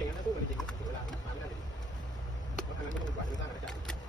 ทิ้งเองนะพูดกันจริงๆถึงเวลามาไม่ได้เลยเพราะฉะนั้นไม่ต้องกว่าจะสร้างอะไรจ้ะร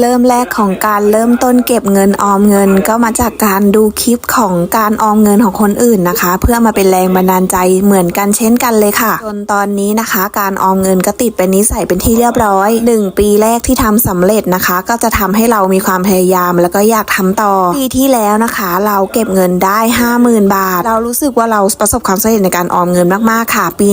เริ่มแรกของการเริ่มต้นเก็บเงินออมเงิน ก็มาจากการดูคลิปของการออมเงินของคนอื่นนะคะ เพื่อมาเป็นแรงบันดาลใจเหมือนกันเช่นกันเลยค่ะจนตอนนี้นะคะ การออมเงินก็ติดเป็นนิสัยเป็นที่เรียบร้อย 1 ปีแรกที่ทำสำเร็จนะคะ ก็จะทำให้เรามีความพยายาม แล้วก็อยากทำต่อปีที่แล้วนะคะ เราเก็บเงินได้ 50,000 บาท เรารู้สึกว่าเราประสบความสำเร็จในการออมเงินมากๆค่ะ ปี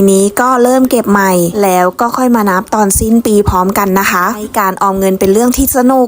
นี้ก็เริ่มเก็บใหม่ แล้วก็ค่อยมานับตอนสิ้นปีพร้อมกันนะคะให้การออมเงินเป็นเรื่องที่สนุก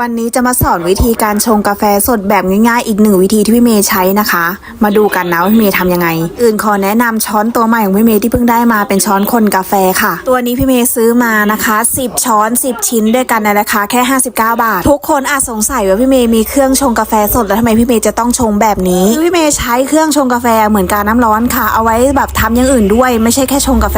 วันนี้จะมาสอนวิธีการชงกาแฟสดแบบง่ายๆ อีกหนึ่งวิธีที่พี่เมย์ใช้นะคะ มาดูกันนะว่าพี่เมย์ทำยังไง อื่นขอแนะนำช้อนตัวใหม่ของพี่เมย์ที่เพิ่งได้มาเป็นช้อนคนกาแฟค่ะ ตัวนี้พี่เมย์ซื้อมานะคะ 10 ช้อน 10 ชิ้นด้วยกันในราคาแค่ 59 บาท ทุกคนอาจสงสัยว่าพี่เมย์มีเครื่องชงกาแฟสดแล้วทำไมพี่เมย์จะต้องชงแบบนี้คือพี่เมย์ใช้เครื่องชงกาแฟเหมือนการน้ำร้อนค่ะ เอาไว้แบบทำอย่างอื่นด้วย ไม่ใช่แค่ชงกาแฟ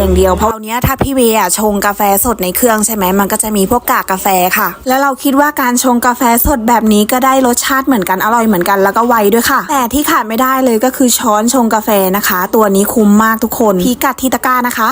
อย่างเดียวเพราะเนี้ยถ้าพี่เมย์อะชงกาแฟสดในเครื่องใช่ไหมมันก็จะมีพวกกากกาแฟค่ะ แล้วเราคิดว่าการชงกาแฟสดแบบนี้ก็ได้รสชาติเหมือนกันอร่อยเหมือนกันแล้วก็ไวด้วยค่ะ แต่ที่ขาดไม่ได้เลยก็คือช้อนชงกาแฟนะคะ ตัวนี้คุ้มมากทุกคนพิกัดที่ตะกร้านะคะ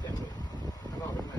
เจ็บเลยข้างนอกเป็นไง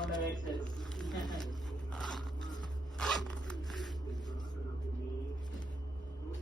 Oh, I don't have access.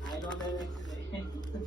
I don't have access. access.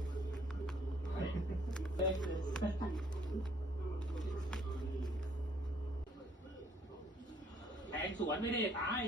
แทงสวนไม่ได้ตาย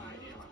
ตายเนี่ยว่ะ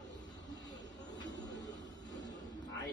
ตาย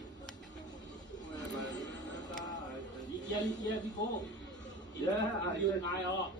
ลิเกียลิเกียพี่โก้ Yeah, I even I, oh.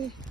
Okay.